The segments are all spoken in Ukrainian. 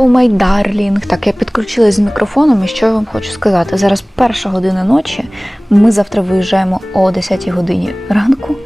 Hello, my darling. Так, я підключилась з мікрофоном, і що я вам хочу сказати? Зараз перша година ночі. Ми завтра виїжджаємо о 10 годині ранку.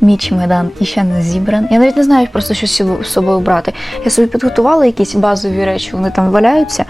Мій чемодан іще не зібран. Я навіть не знаю просто, що з собою- брати. Я собі підготувала якісь базові речі, вони там валяються,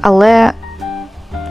але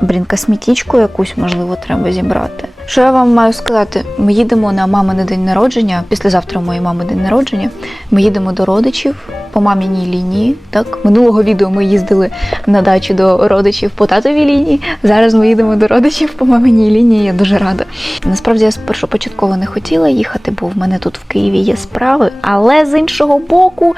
Блін, косметичку якусь, можливо, треба зібрати. Що я вам маю сказати? Ми їдемо на мамине день народження. Післязавтра моєї мами день народження. Ми їдемо до родичів по маміній лінії. Так, минулого відео ми їздили на дачу до родичів по татовій лінії. Зараз ми їдемо до родичів по маминій лінії. Я дуже рада. Насправді я першопочатково не хотіла їхати, бо в мене тут в Києві є справи. Але з іншого боку,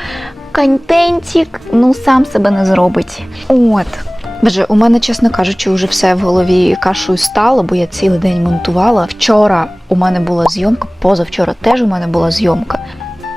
контентик ну сам себе не зробить. От. Боже, у мене, чесно кажучи, вже все в голові кашею стало, бо я цілий день монтувала. Вчора у мене була зйомка, позавчора теж у мене була зйомка.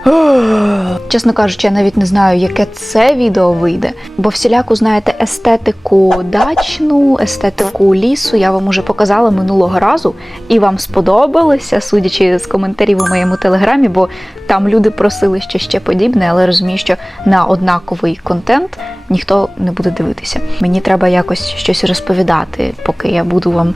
Чесно кажучи, я навіть не знаю, яке це відео вийде. Бо всіляку, знаєте, естетику дачну, естетику лісу я вам уже показала минулого разу, і вам сподобалося, судячи з коментарів у моєму телеграмі, бо там люди просили ще ще подібне, але розумію, що на однаковий контент ніхто не буде дивитися. Мені треба якось щось розповідати, поки я буду вам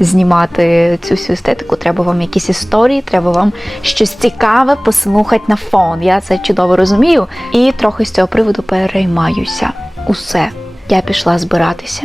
знімати цю всю естетику. Треба вам якісь історії, треба вам щось цікаве послухати на фон. Я це чудово розумію. І трохи з цього приводу переймаюся. Усе, я пішла збиратися.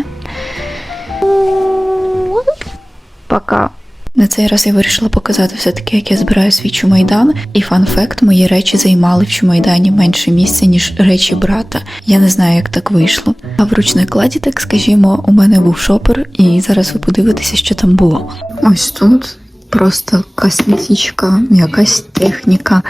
Пока. На цей раз я вирішила показати все-таки, як я збираю свій чумайдан. І фан-факт, мої речі займали в чумайдані менше місця, ніж речі брата. Я не знаю, як так вийшло. А в ручнокладі, так скажімо, у мене був шопер, і зараз ви подивитеся, що там було. Ось тут просто косметичка, якась техніка,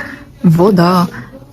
вода.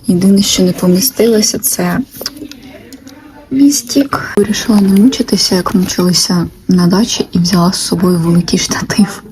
Єдине, що не помістилося, це містік. Вирішила не мучитися, як мучилася на дачі, і взяла з собою великий штатив.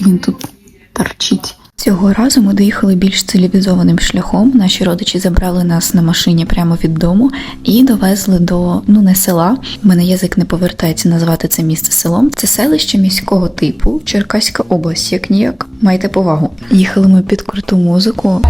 Він тут торчить. Цього разу ми доїхали більш цивілізованим шляхом. Наші родичі забрали нас на машині прямо від дому і довезли до ну не села. Мене язик не повертається назвати це місце селом. Це селище міського типу, Черкаська область, як ніяк. Майте повагу. Їхали ми під круту музику.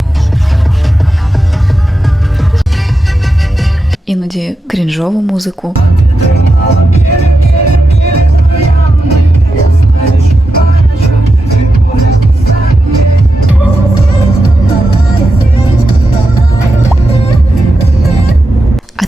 Іноді крінжову музику.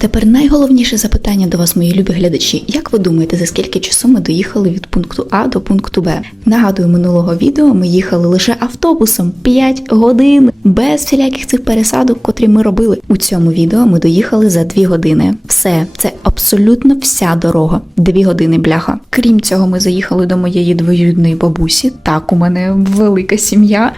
Тепер найголовніше запитання до вас, мої любі глядачі. Як ви думаєте, за скільки часу ми доїхали від пункту А до пункту Б? Нагадую, минулого відео ми їхали лише автобусом 5 годин без всіляких цих пересадок, котрі ми робили. У цьому відео ми доїхали за 2 години. Все, це абсолютно вся дорога. 2 години бляха. Крім цього, ми заїхали до моєї двоюрідної бабусі. Так, у мене велика сім'я.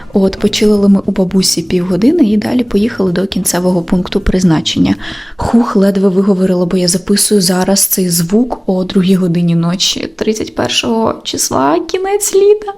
От почилили ми у бабусі півгодини і далі поїхали до кінцевого пункту призначення. Хух, ледве виговорила, бо я записую зараз цей звук о другій годині ночі, 31 числа, кінець літа.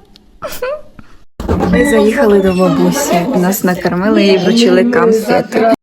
Ми заїхали до бабусі. Нас накормили і вручили конфети.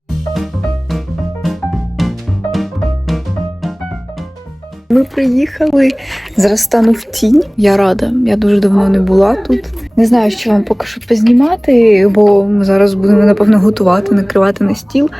Ми приїхали. Зараз стану в тінь. Я рада. Я дуже давно не була тут. Не знаю, що вам поки що познімати, бо ми зараз будемо напевно готувати, накривати на стіл.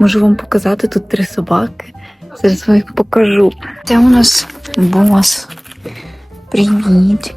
Можу вам показати тут три собаки. Зараз вам їх покажу. Це у нас бос. Привіт.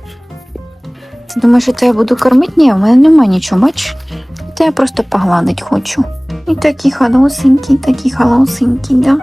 Ти думаєш, що це я буду кормити? Ні, в мене немає нічого, бач? Це я просто погладить хочу. І такі холосенькі, такі холосенькі, да?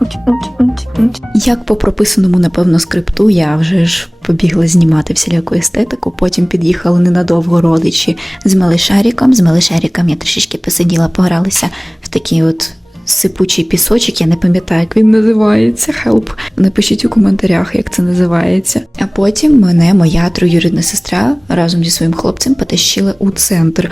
Уч, уч, уч. Як по прописаному, напевно, скрипту, я вже ж побігла знімати всіляку естетику, потім під'їхали ненадовго родичі з Малишаріком. З Мелишаріком я трішечки посиділа, погралися в такі от сипучий пісочок, я не пам'ятаю, як він називається. Хелп. Напишіть у коментарях, як це називається. А потім мене моя троюрідна сестра разом зі своїм хлопцем потащила у центр.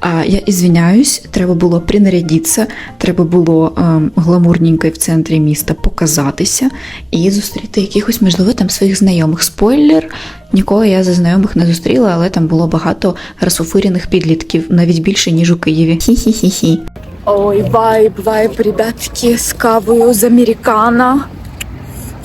А я ізвиняюсь, треба було принарядитися, треба було ем, гламурненько в центрі міста показатися і зустріти якихось, можливо, там своїх знайомих. Спойлер. Нікого я за знайомих не зустріла, але там було багато расофиряних підлітків, навіть більше, ніж у Києві. Хі-хі-хі-хі. Ой, вайб, вайб, ребятки, з кавою з американо.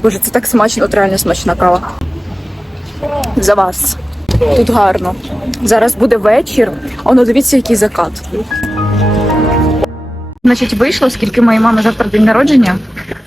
Боже, це так смачно, от реально смачна кава. За вас. Тут гарно. Зараз буде вечір. Оно дивіться, який закат. Значить, вийшло, оскільки моєї мами завтра день народження.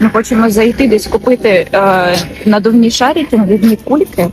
Ми хочемо зайти десь купити е, надувні шарики, надувні кульки.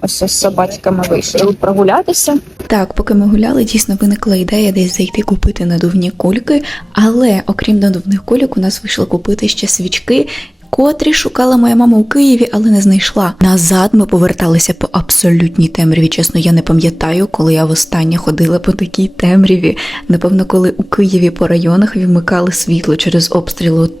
Ось з собачками вийшли прогулятися. Так, поки ми гуляли, дійсно виникла ідея десь зайти купити надувні кульки. Але окрім надувних кульок, у нас вийшло купити ще свічки. Котрі шукала моя мама у Києві, але не знайшла. Назад ми поверталися по абсолютній темряві. Чесно, я не пам'ятаю, коли я востаннє ходила по такій темряві. Напевно, коли у Києві по районах вимикали світло через обстріли, от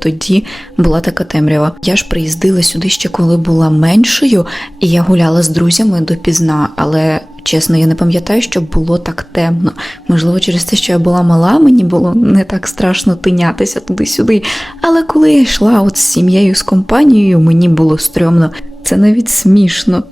тоді була така темрява. Я ж приїздила сюди ще коли була меншою, і я гуляла з друзями допізна, але. Чесно, я не пам'ятаю, щоб було так темно. Можливо, через те, що я була мала, мені було не так страшно тинятися туди-сюди. Але коли я йшла от з сім'єю, з компанією, мені було стрьомно. Це навіть смішно.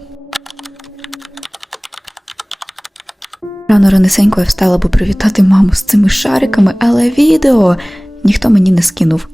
Рано ранесенько я встала, аби привітати маму з цими шариками, але відео ніхто мені не скинув.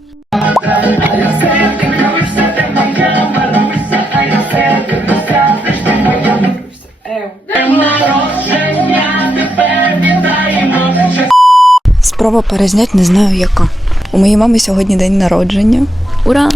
Спроба перезняти не знаю яка. У моєї мами сьогодні день народження. Ура!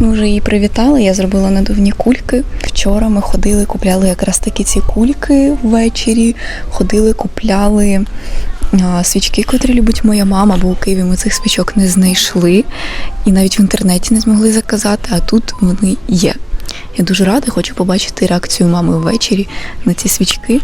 Ми вже її привітали. Я зробила надувні кульки. Вчора ми ходили, купляли якраз такі ці кульки ввечері. Ходили, купляли свічки, котрі любить моя мама, бо у Києві ми цих свічок не знайшли і навіть в інтернеті не змогли заказати, а тут вони є. Я дуже рада, хочу побачити реакцію мами ввечері на ці свічки.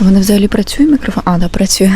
У взагалі працює мікрофон? А, да, працює.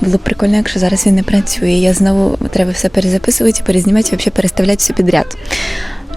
Було б прикольно, якщо зараз він не працює. Я знову треба все перезаписувати, перезнімати і взагалі переставляти все підряд.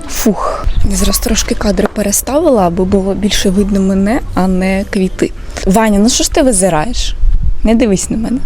Фух, я зараз трошки кадри переставила, аби було більше видно мене, а не квіти. Ваня, ну що ж ти визираєш? Не дивись на мене.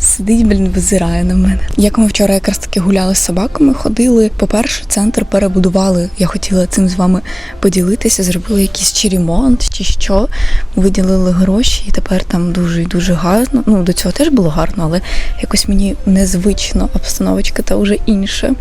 Сидить, блін, визирає на мене. Як ми вчора якраз таки гуляли з собаками, ходили. По-перше, центр перебудували. Я хотіла цим з вами поділитися, зробили якийсь чи ремонт, чи що. Виділили гроші, і тепер там дуже і дуже гарно. Ну, до цього теж було гарно, але якось мені незвично обстановочка та вже інша.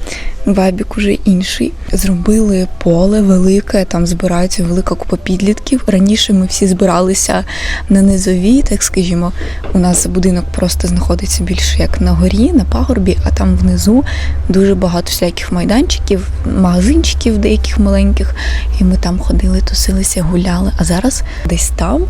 Вайбік уже інший. Зробили поле велике, там збирається велика купа підлітків. Раніше ми всі збиралися на низові, так скажімо. У нас будинок просто знаходиться більше як на горі, на пагорбі, а там внизу дуже багато всяких майданчиків, магазинчиків деяких маленьких. І ми там ходили, тусилися, гуляли. А зараз десь там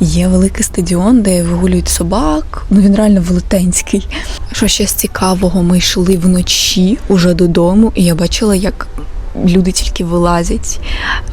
є великий стадіон, де вигулюють собак. Ну він реально велетенський. Що ще з цікавого, ми йшли вночі уже додому, і я бачила, як. Люди тільки вилазять,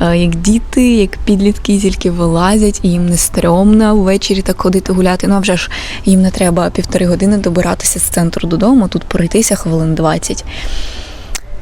е, як діти, як підлітки тільки вилазять, і їм не стрьомно ввечері так ходити гуляти. Ну а вже ж їм не треба півтори години добиратися з центру додому, тут пройтися хвилин 20.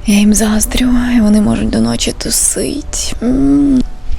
Я їм заздрю, і вони можуть до ночі тусить.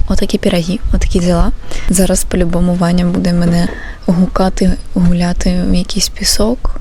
Отакі піроги, отакі діла. Зараз по-любому Ваня буде мене гукати, гуляти в якийсь пісок.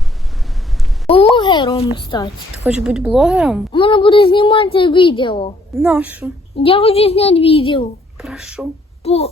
блогером стати. Ти хочеш бути блогером? У мене буде знімати відео. Нашу. Я хочу зняти відео. Прошу. Бо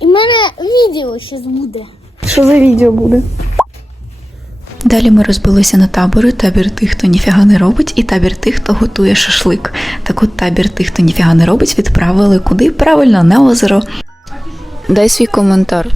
у мене відео зараз буде. Що за відео буде? Далі ми розбилися на табори: табір тих, хто ніфіга не робить, і табір тих, хто готує шашлик. Так от табір тих, хто ніфіга не робить, відправили куди? Правильно, на озеро. Дай свій коментар.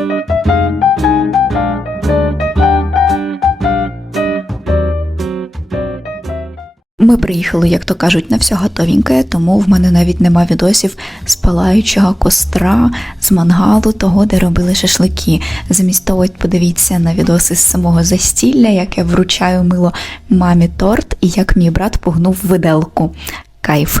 Приїхали, як то кажуть, на все готовеньке, тому в мене навіть нема відосів з палаючого костра, з мангалу, того, де робили шашлики. Замість того, подивіться на відоси з самого застілля, як я вручаю мило мамі торт і як мій брат погнув виделку. Кайф.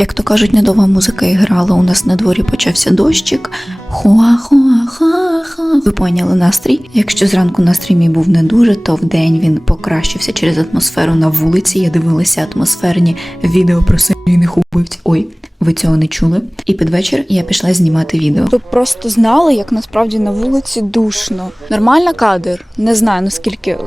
Як то кажуть, недова музика і грала. У нас на дворі почався дощик. Хуа-хуа-ха-ха. Ви поняли настрій? Якщо зранку настрій мій був не дуже, то вдень він покращився через атмосферу на вулиці. Я дивилася атмосферні відео про серійних убивць. Ой, ви цього не чули? І під вечір я пішла знімати відео. Ви просто знали, як насправді на вулиці душно. Нормально кадр. Не знаю наскільки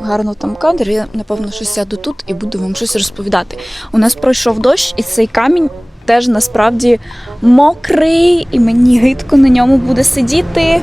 гарно там кадр. Я напевно що сяду тут і буду вам щось розповідати. У нас пройшов дощ, і цей камінь теж насправді мокрий, і мені гидко на ньому буде сидіти.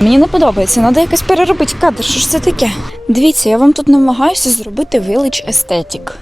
Мені не подобається, треба якось переробити кадр. Що ж це таке? Дивіться, я вам тут намагаюся зробити Village Aesthetic.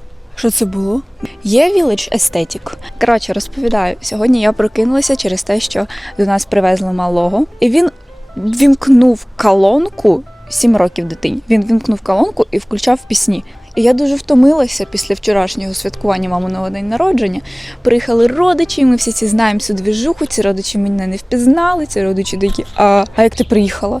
Що це було? Є Village Aesthetic. Коротше, розповідаю. Сьогодні я прокинулася через те, що до нас привезли малого, і він вімкнув колонку. Сім років дитині. Він вімкнув колонку і включав пісні. І я дуже втомилася після вчорашнього святкування маминого день народження. Приїхали родичі, і ми всі ці знаємо цю двіжуху. Ці родичі мене не впізнали. Ці родичі такі, а, а як ти приїхала?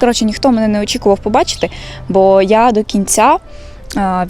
Коротше, ніхто мене не очікував побачити, бо я до кінця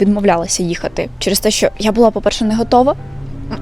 відмовлялася їхати через те, що я була, по-перше, не готова.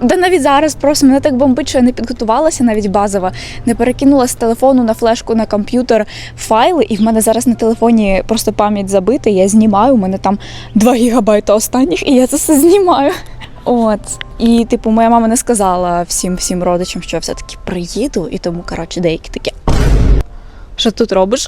Да навіть зараз просто мене так бомбить, що я не підготувалася навіть базово, не перекинула з телефону на флешку на комп'ютер файли, і в мене зараз на телефоні просто пам'ять забита. Я знімаю, у мене там 2 гігабайта останніх, і я це все знімаю. От. І, типу, моя мама не сказала всім всім родичам, що я все-таки приїду, і тому, коротше, деякі такі. Що тут робиш?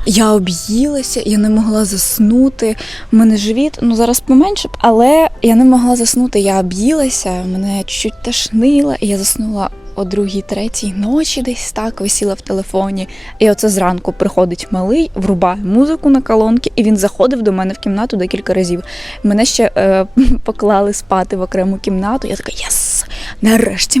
Я об'їлася, я не могла заснути. У мене живіт, ну зараз поменше, але я не могла заснути. Я об'їлася, мене чуть тошнило, і я заснула о другій, третій ночі, десь так висіла в телефоні. І оце зранку приходить малий, врубає музику на колонки, і він заходив до мене в кімнату декілька разів. Мене ще е, поклали спати в окрему кімнату. Я така, єс, нарешті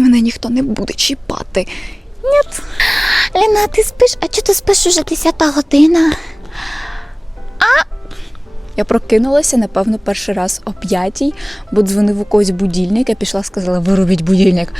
мене ніхто не буде чіпати. Ліна, ти спиш? А чи ти спиш уже 10 година? Я прокинулася, напевно, перший раз о п'ятій, бо дзвонив у когось будильник, я пішла, сказала, вирубіть будильник.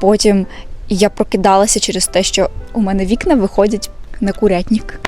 Потім я прокидалася через те, що у мене вікна виходять на курятник.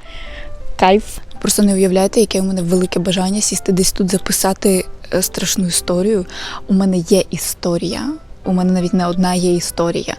Кайф. Просто не уявляєте, яке у мене велике бажання сісти десь тут записати е, страшну історію. У мене є історія. У мене навіть не одна є історія.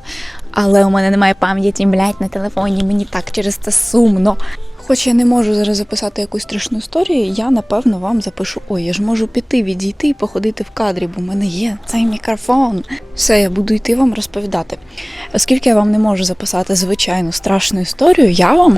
Але у мене немає пам'яті, блядь, на телефоні. Мені так через це сумно. Хоч я не можу зараз записати якусь страшну історію, я напевно вам запишу. Ой, я ж можу піти, відійти і походити в кадрі, бо в мене є цей мікрофон. Все, я буду йти вам розповідати. Оскільки я вам не можу записати звичайну страшну історію, я вам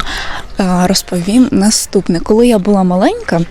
е, розповім наступне. Коли я була маленька,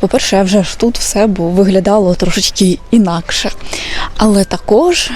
по-перше, я вже ж тут все бо виглядало трошечки інакше. Але також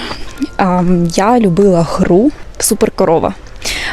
е, я любила гру Суперкорова.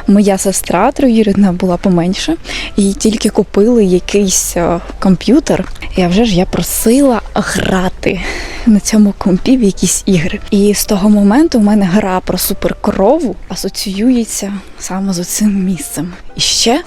Моя сестра троюрідна була поменше, і тільки купили якийсь е, комп'ютер. А вже ж я просила грати на цьому компі в якісь ігри. І з того моменту в мене гра про суперкорову асоціюється саме з цим місцем. І ще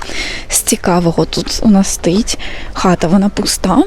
з цікавого тут у нас стоїть хата, вона пуста.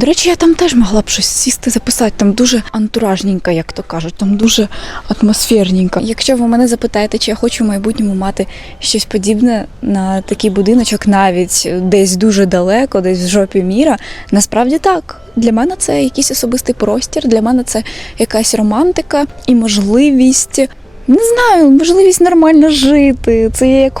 До речі, я там теж могла б щось сісти, записати. Там дуже антуражненько, як то кажуть, там дуже атмосферненько. Якщо ви мене запитаєте, чи я хочу в майбутньому мати щось подібне на такий будиночок, навіть десь дуже далеко, десь в жопі міра, насправді так. Для мене це якийсь особистий простір, для мене це якась романтика і можливість. Не знаю, можливість нормально жити. Це є як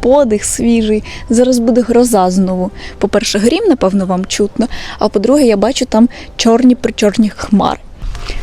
подих свіжий. Зараз буде гроза знову. По-перше, грім, напевно, вам чутно. А по-друге, я бачу там чорні причорні хмари.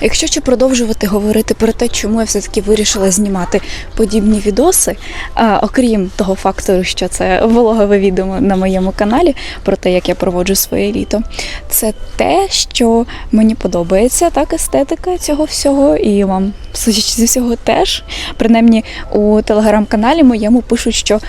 Якщо ще продовжувати говорити про те, чому я все-таки вирішила знімати подібні відоси, а, окрім того фактору, що це вологове відео на моєму каналі про те, як я проводжу своє літо, це те, що мені подобається так естетика цього всього, і вам, судячи зі всього, теж. Принаймні у телеграм-каналі моєму пишуть, що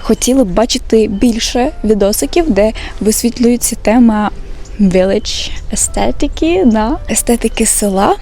хотіли б бачити більше відосиків, де висвітлюється тема village естетики, да? естетики села,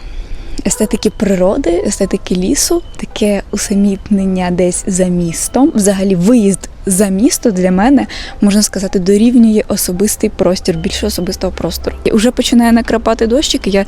естетики природи, естетики лісу, таке усамітнення десь за містом. Взагалі, виїзд за місто для мене можна сказати дорівнює особистий простір, більше особистого простору. І вже починає накрапати дощик, і я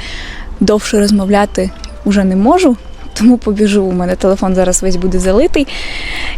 довше розмовляти вже не можу. Тому побіжу. У мене телефон зараз весь буде залитий.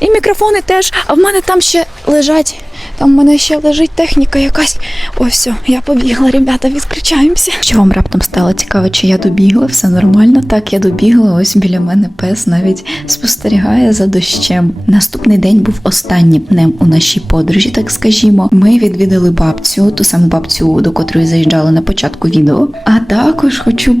І мікрофони теж. А в мене там ще лежать. Там в мене ще лежить техніка якась. Ой, все, я побігла, ребята, відключаємося. Що вам раптом стало цікаво, чи я добігла, все нормально? Так, я добігла. Ось біля мене пес навіть спостерігає за дощем. Наступний день був останнім днем у нашій подорожі, так скажімо. Ми відвідали бабцю, ту саму бабцю, до котрої заїжджали на початку відео. А також хочу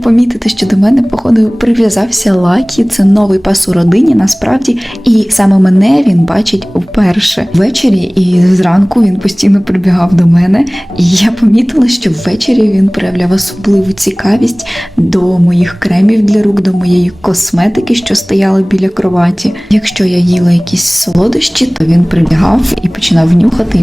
помітити, що до мене, походу, прив'язався Лакі. Це новий пес у родині, насправді, і саме мене він бачить вперше ввечері і зранку він постійно прибігав до мене. І я помітила, що ввечері він проявляв особливу цікавість до моїх кремів для рук, до моєї косметики, що стояла біля кроваті. Якщо я їла якісь солодощі, то він прибігав і починав нюхати і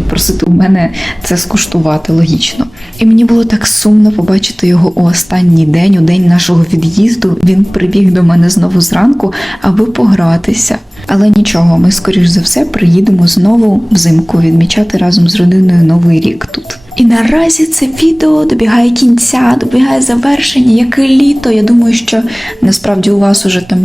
просити у мене це скуштувати логічно. І мені було так сумно побачити його у останній день, у день нашого від'їзду. Він прибіг до мене знову зранку, аби погратися. Але нічого, ми скоріш за все приїдемо знову взимку відмічати разом з родиною новий рік тут. І наразі це відео добігає кінця, добігає завершення, яке літо. Я думаю, що насправді у вас уже там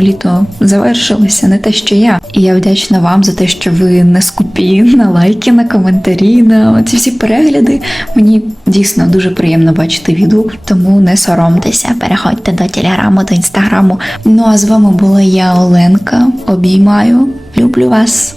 літо завершилося, не те, що я. І я вдячна вам за те, що ви не скупі на лайки, на коментарі, на ці всі перегляди. Мені дійсно дуже приємно бачити відгук, тому не соромтеся, переходьте до телеграму, до інстаграму. Ну а з вами була я, Оленка. Обіймаю, люблю вас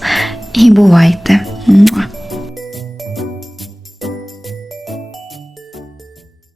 і бувайте.